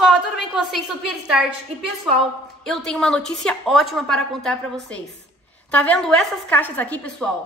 pessoal, tudo bem com vocês? Sou Pierre Start e pessoal, eu tenho uma notícia ótima para contar para vocês. Tá vendo essas caixas aqui, pessoal?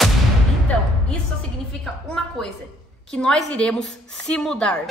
Então, isso só significa uma coisa, que nós iremos se mudar.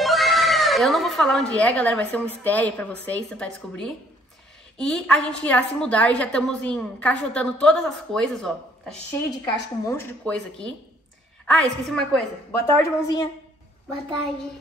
Eu não vou falar onde é, galera, vai ser um mistério para vocês tentar descobrir. E a gente irá se mudar e já estamos encaixotando todas as coisas, ó. Tá cheio de caixa com um monte de coisa aqui. Ah, esqueci uma coisa. Boa tarde, mãozinha. Boa tarde.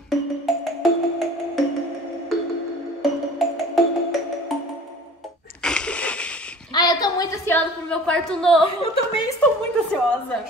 Meu quarto novo. Eu também estou muito ansiosa.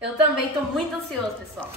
Eu também tô muito ansioso, pessoal.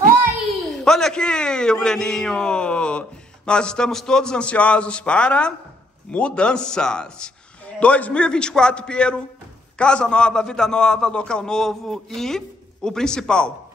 Oi! Olha aqui o Breninho! Nós estamos todos ansiosos para mudanças. 2024, Piero. Casa nova, vida nova, local novo e o principal.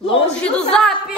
Longe do zap!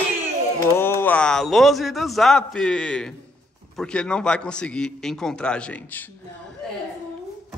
Boa! Longe do Zap! Porque ele não vai conseguir encontrar a gente.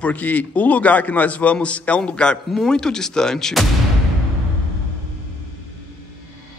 Porque o lugar que nós vamos é um lugar muito distante.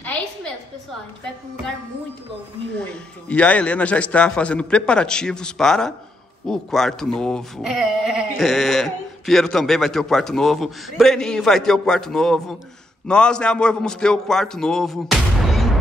É isso mesmo, pessoal. A gente vai pra um lugar muito longe. Muito. E a Helena já está fazendo preparativos para o quarto novo. É. Piero também vai ter o quarto novo. Breninho vai ter o quarto novo. Nós, né, amor, vamos ter o quarto novo.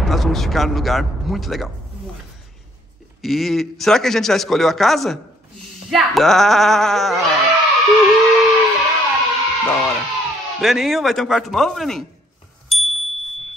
E nós vamos ficar num lugar muito legal. E será que a gente já escolheu a casa? Já! Já! Breninho, vai ter um quarto novo, Breninho?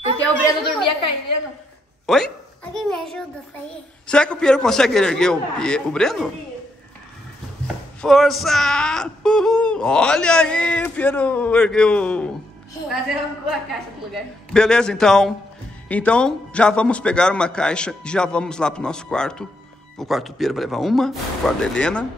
Porque o Breno dormia caindo. Oi? Alguém me ajuda a sair? Será que o Piero consegue erguer o, Pie- o Breno? Força! Uhul! Olha aí, Piero ergueu. Mas arrancou a caixa do lugar. Beleza, então. Então, já vamos pegar uma caixa e já vamos lá pro nosso quarto. O quarto do Piero vai levar uma, o quarto da Helena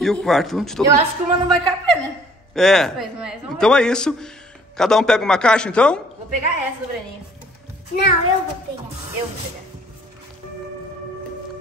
e o quarto de todo Eu mundo. acho que uma não vai caber, né? É. Pois, mas vamos Então é isso. Cada um pega uma caixa, então? Vou pegar essa do Breninho. Não, eu vou pegar. Eu vou pegar.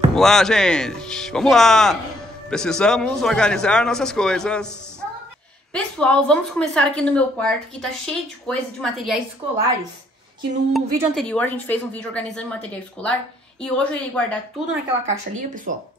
Vamos lá, gente. Vamos lá. Precisamos organizar nossas coisas. Pessoal, vamos começar aqui no meu quarto, que tá cheio de coisa de materiais escolares. Que no vídeo anterior a gente fez um vídeo organizando material escolar. E hoje eu irei guardar tudo naquela caixa ali, pessoal.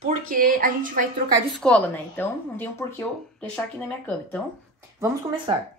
Porque a gente vai trocar de escola, né? Então não tem um porquê eu deixar aqui na minha cama. Então, vamos começar.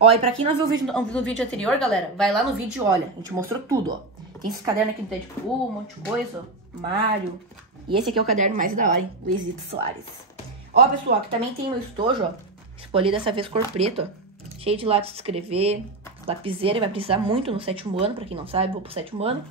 Ó, e pra quem não viu o vídeo no vídeo anterior, galera, vai lá no vídeo e olha. A gente mostrou tudo, ó. Tem esse caderno aqui do Deadpool, um monte de coisa, ó. Mário. E esse aqui é o caderno mais da hora, hein? Luizito Soares. Ó, pessoal, aqui também tem meu estojo, ó. Escolhi dessa vez cor preta, ó. Cheio de lápis de escrever. Lapiseira, vai precisar muito no sétimo ano, pra quem não sabe, vou pro sétimo ano.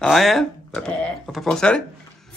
Ah, é? Vai pra, É. vai pra qual série?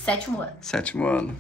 Sétimo ano. Sétimo ano.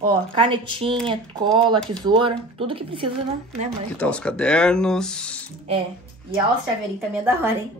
Ó, canetinha, cola, tesoura, tudo que precisa, né, né mãe? Aqui tá os cadernos. É. E ó, o chaveirinho também é da hora, hein?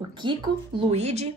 O Kiko, Luigi.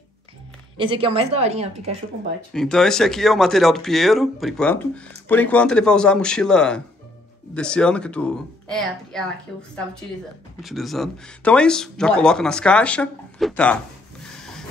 Esse aqui é o mais daorinha, ó, Pikachu com Batman. Então esse aqui é o material do Piero, por enquanto. Por enquanto ele vai usar a mochila desse ano que tu É, a, a que eu estava utilizando. utilizando. Então é isso. Já Bora. coloca nas caixas. Tá.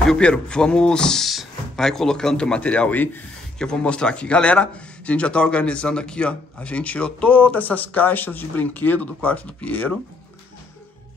Viu, Piero? Vamos... Vai colocando teu material aí, que eu vou mostrar aqui. Galera, a gente já tá organizando aqui, ó. A gente tirou todas essas caixas de brinquedo do quarto do Piero.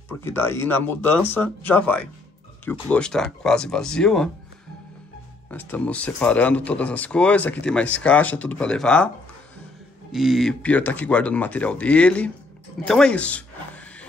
Porque daí na mudança já vai. Aqui o closet tá quase vazio, ó. Nós estamos separando todas as coisas. Aqui tem mais caixa, tudo para levar. E o Piero tá aqui guardando o material dele. Então é isso.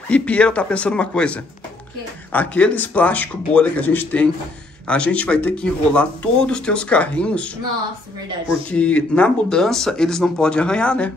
E Piero tá pensando uma coisa. Que? Aqueles plástico bolha que a gente tem, a gente vai ter que enrolar todos os teus carrinhos, Nossa, verdade. porque na mudança eles não podem arranhar, né?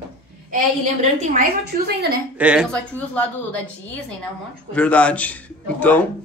É, e lembrando que tem mais Hot Wheels ainda, né? É. Tem os Hot Wheels lá do, da Disney, né? Um monte de coisa. Verdade. Então,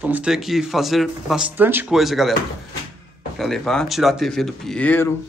vamos ter que fazer bastante coisa, galera. Pra levar, tirar a TV do Piero.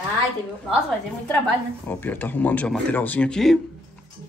Ai, teve... Nossa, vai ter muito trabalho, né? Ó, o Piero tá arrumando já o materialzinho aqui.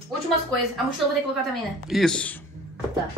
Últimas coisas. A mochila eu vou ter que colocar também, né? Isso. Tá.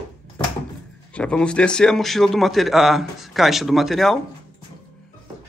Já vamos descer a mochila do material, a caixa do material.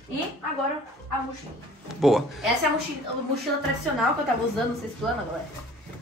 E agora a mochila. Boa. Essa é a mochila, a mochila tradicional que eu tava usando no sexto ano agora.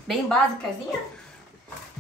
Bem básicazinha.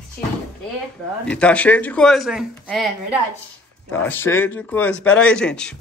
Estilinho preto. E tá cheio de coisa, hein? É, verdade. Tá cheio de coisa. Pera aí, gente.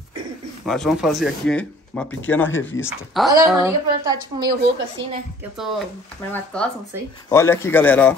Nós vamos fazer aqui uma pequena revista. Ah, galera, não liga pra eu estar, tipo, meio rouco assim, né? Que eu tô marmatosa, não sei. Olha aqui, galera. ó.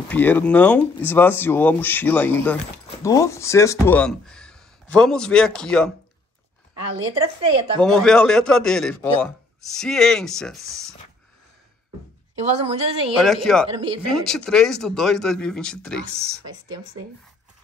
O Piero não esvaziou a mochila ainda do sexto ano. Vamos ver aqui, ó. A letra feia, tá? Vamos ver a letra dele. Ó, ciências. Eu faço muito desenho. Olha aqui, ó. Era meio 23 de 2 de 2023. Faz tempo isso aí.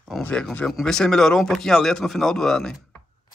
Vamos ver, vamos ver, vamos ver se ele melhorou um pouquinho a letra no final do ano, hein?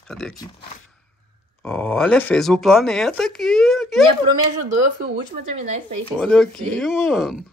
Cadê aqui? Olha, fez o planeta aqui. aqui. Minha pro me ajudou, eu fui o último a terminar isso aí. Olha aqui, feio. mano.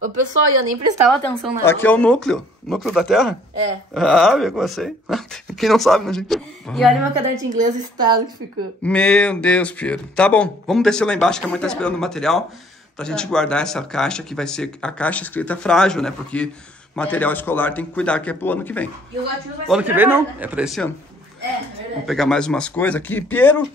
Ô, pessoal, eu nem prestava atenção na Aqui é o núcleo. Núcleo da Terra? É. Ah, eu comecei. Quem não sabe, né, gente? E olha meu caderno de inglês, o estado que ficou. Meu Deus, Pedro. Tá bom, vamos descer lá embaixo que a mãe tá esperando o material pra gente guardar essa caixa que vai ser a caixa escrita frágil, né? Porque material escolar tem que cuidar que é pro ano que vem. E o Latinho vai O ano que vem não, né? é pra esse ano. É, é verdade. Vou pegar mais umas coisas aqui. Piero,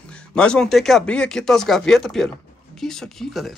nós vamos ter que abrir aqui tuas gavetas, Piero. Que isso aqui, galera?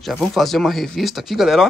Já vamos fazer uma revista aqui, galera, ó.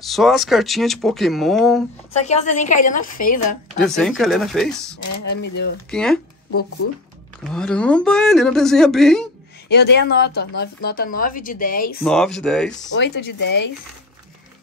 Só as cartinhas de Pokémon. Isso aqui é os desenhos que a Helena fez, ó. Desenho que a Helena fez. É, ela me deu. Quem é? Goku. Caramba, a Helena desenha bem. Eu dei a nota, ó. Nove- nota 9 de 10. 9 de 10. 8 de 10.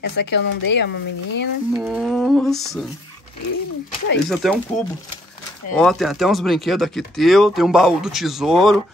Essa aqui eu não dei, ó, uma menina. Nossa. E isso aí. Esse até um cubo. Ó, tem até uns brinquedos aqui teu. Tem um baú do tesouro.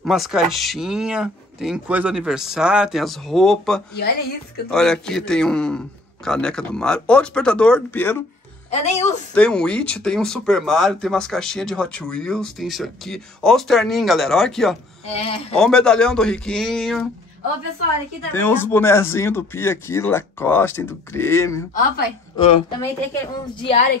Umas caixinhas. Tem coisa do aniversário. Tem as roupas. E olha isso que eu tô Olha aqui, tem um caneca do Mario. Ó, o despertador do Piero. Eu nem uso. Tem um It, tem um Super Mario, tem umas caixinhas de Hot Wheels, tem isso aqui. Ó os terninhos, galera. Olha aqui, ó. É. Ó o medalhão do Riquinho. Ô, pessoal, olha aqui também. Tem uns bonezinhos do Pia aqui, do Lacoste, tem do Grêmio. Ó, pai. Ah, Também tem uns diários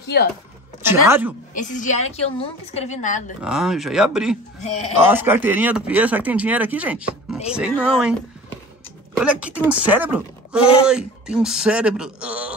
aqui, ó. Tá diário? vendo? Esses diários aqui eu nunca escrevi nada. Ah, eu já ia abrir. É. Ó as carteirinhas do Pia. Será que tem dinheiro aqui, gente? Não Tem sei nada. não, hein. Olha aqui, tem um cérebro. Ai, tem um cérebro.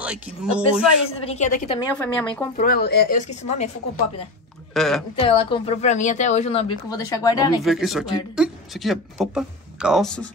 Ai, que nojo. pessoal, esse brinquedo aqui também, foi minha mãe comprou. ela- é, eu esqueci o nome, é Funko Pop, né? É. Então ela comprou pra mim até hoje, eu não abri que eu vou deixar guardado. Vamos né? ver que isso aqui. Ui, Isso aqui é. Opa, calças.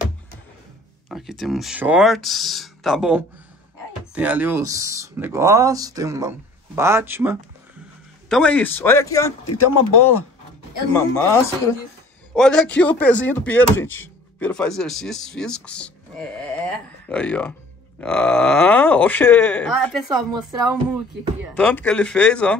Aqui tem uns shorts. Tá bom. É isso. Tem ali os negócios. Tem um Batman. Então é isso. Olha aqui, ó. Tem até uma bola. Tem uma máscara. Olha aqui o pezinho do Piero, gente. O Piero faz exercícios físicos. É. Aí, ó. Ah, ó o. Olha, pessoal, vou mostrar o Mook aqui, ó. Tanto que ele fez, ó.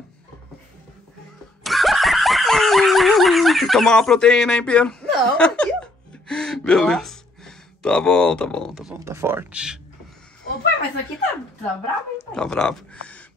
Tem que tomar uma proteína, hein, Piero? Não, aqui. Beleza. Tá bom, tá bom, tá bom. Tá forte. Ô, pai, mas aqui tá, tá bravo, hein, pai? Tá bravo.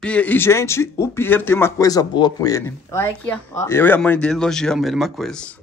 E, gente, o Piero tem uma coisa boa com ele. Olha aqui, ó. Eu e a mãe dele elogiamos ele uma coisa.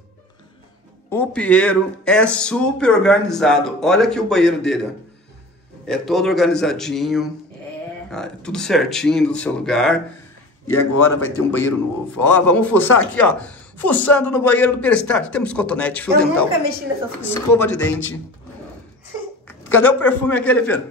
O Piero é super organizado. Olha aqui o banheiro dele, ó. É todo organizadinho. É. Ah, é tudo certinho no seu lugar. E agora vai ter um banheiro novo. Ó, vamos fuçar aqui, ó. Fuçando no banheiro do Perestart. Temos cotonete, fio Eu dental, nunca mexi nessas coisas. escova de dente. Cadê o perfume aquele, Pedro?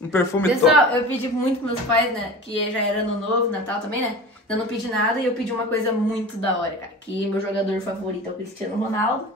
Um perfume top. Pessoal, eu pedi muito pros meus pais, né? Que já era ano novo, Natal também, né? Eu não pedi nada e eu pedi uma coisa muito da hora, cara. Que meu jogador favorito é o Cristiano Ronaldo.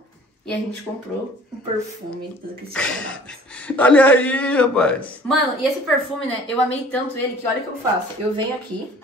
E a gente comprou um perfume do Cristiano Ronaldo. Olha aí, rapaz. Mano, e esse perfume, né? Eu amei tanto ele que olha o que eu faço. Eu venho aqui,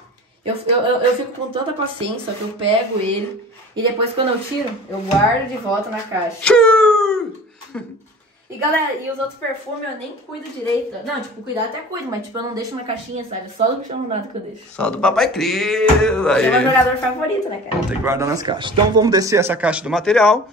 eu, eu, eu, eu fico com tanta paciência que eu pego ele e depois quando eu tiro, eu guardo de volta na caixa. E galera, e os outros perfumes eu nem cuido direito. Não, tipo, cuidar até cuido, mas tipo, eu não deixo na caixinha, sabe? Só do Cristiano Ronaldo que eu deixo. Só do Papai Cris. Aí. É meu jogador favorito, né, cara? Vamos ter que guardar nas caixas. Então vamos descer essa caixa do material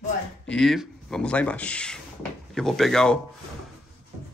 Bora. e vamos lá embaixo. Eu vou pegar o-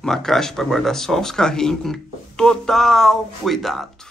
uma caixa para guardar só os carrinhos com total cuidado.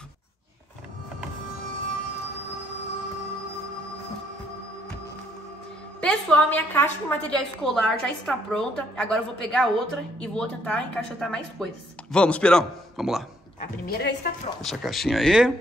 Pessoal, minha caixa com material escolar já está pronta. Agora eu vou pegar outra e vou tentar encaixotar mais coisas. Vamos, Pirão. Vamos lá. A primeira já está pronta. Essa caixinha aí.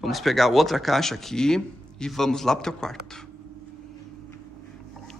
Vamos pegar outra caixa aqui e vamos lá pro teu quarto.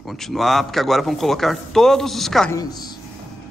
Continuar, porque agora vamos colocar todos os carrinhos.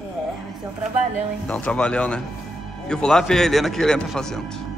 É, vai ser um trabalhão, hein? Dá um trabalhão, né? Eu vou lá ver a Helena o que a Helena tá fazendo.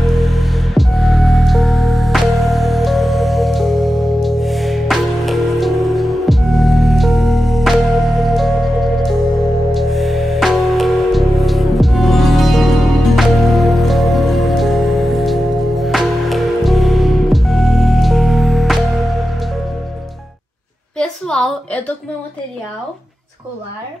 Pessoal, eu tô com meu material escolar.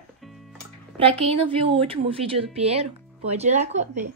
Pra quem não viu o último vídeo do Piero, pode ir lá ver.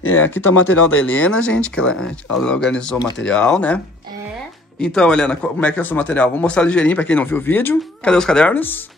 É, aqui tá o material da Helena, gente, que ela, ela organizou o material, né? É. Então, Helena, como é que é o seu material? Vou mostrar ligeirinho pra quem não viu o vídeo. Cadê os cadernos?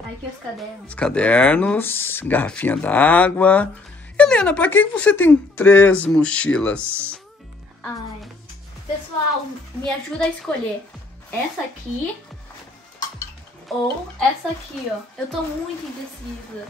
Aqui os cadernos. Os cadernos, garrafinha d'água. Helena, pra que você tem três mochilas? Ai. Pessoal, me ajuda a escolher essa aqui ou essa aqui, ó. Eu tô muito indecisa.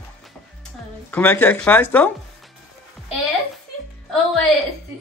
Ai. Como é que é que faz, então? Esse ou esse?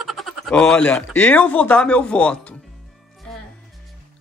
Olha, eu vou dar meu voto.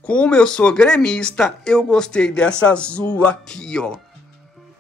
Como eu sou gremista, eu gostei dessa azul aqui, ó.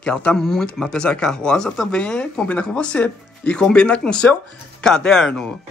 Que ela tá muito... Mas apesar que a rosa também é- combina com você. E combina com o seu caderno.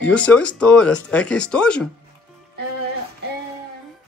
E o seu estojo. É que é estojo?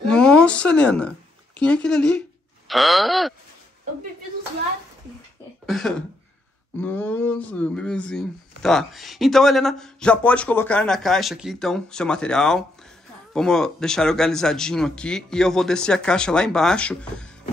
É, é... Nossa, Helena. Quem é aquele ali? Eu bebi dos lápis. Nossa, bebezinho. Tá. Então, Helena, já pode colocar na caixa aqui, então, seu material. Vamos deixar organizadinho aqui. E eu vou descer a caixa lá embaixo,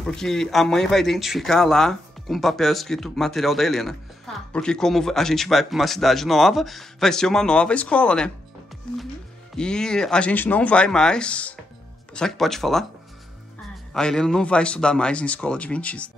porque a mãe vai identificar lá com o papel escrito material da Helena. Tá. Porque como a gente vai para uma cidade nova, vai ser uma nova escola, né? E a gente não vai mais... O que pode falar? A Helena não vai estudar mais em escola adventista.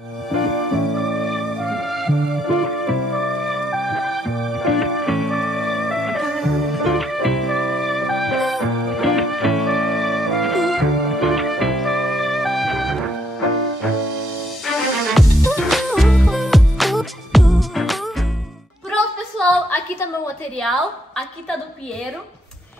Pronto, pessoal. Aqui tá meu material. Aqui tá do Piero.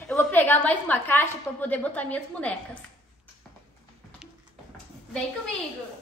Eu vou pegar mais uma caixa pra poder botar minhas bonecas. Vem comigo.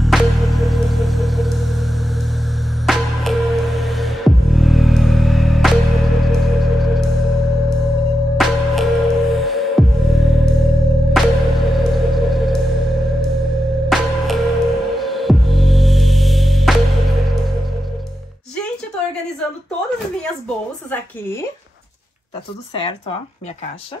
Tudo certo, ó, minha caixa.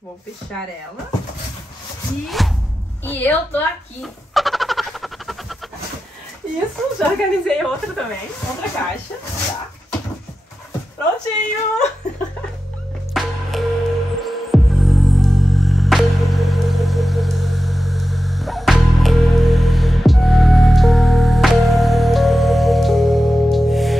Vou fechar ela. E E eu tô aqui. isso, já organizei outra também, outra caixa, tá? Prontinho!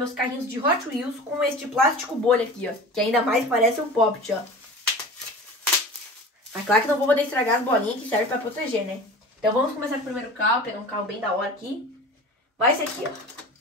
meus carrinhos de Hot Wheels com este plástico bolha aqui, ó. Que ainda mais parece um pop, ó. Mas claro que não vou poder estragar as bolinhas que servem pra proteger, né? Então vamos começar com o primeiro carro, pegar um carro bem da hora aqui. Vai esse aqui, ó.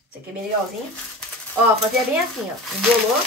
Esse aqui é bem legalzinho. Ó, fazer bem assim, ó. Embolou,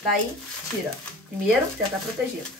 daí tira. Primeiro, já tá protegido.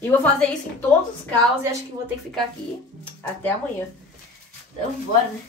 E vou fazer isso em todos os carros e acho que vou ter que ficar aqui até amanhã. Então, bora, né?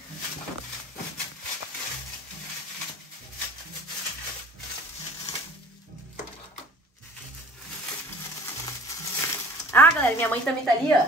Ah, galera, minha mãe também tá ali, ó.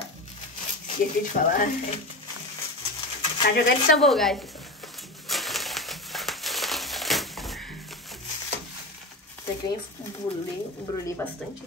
Esqueci de falar. Tá jogando tambor, guys. Esse aqui eu embrulhei bastante.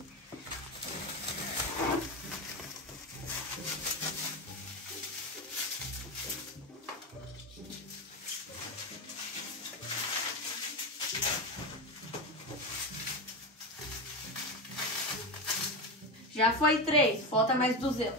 Já foi três, falta mais 200.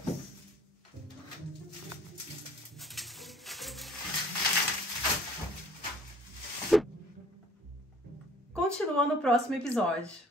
Continua no próximo episódio.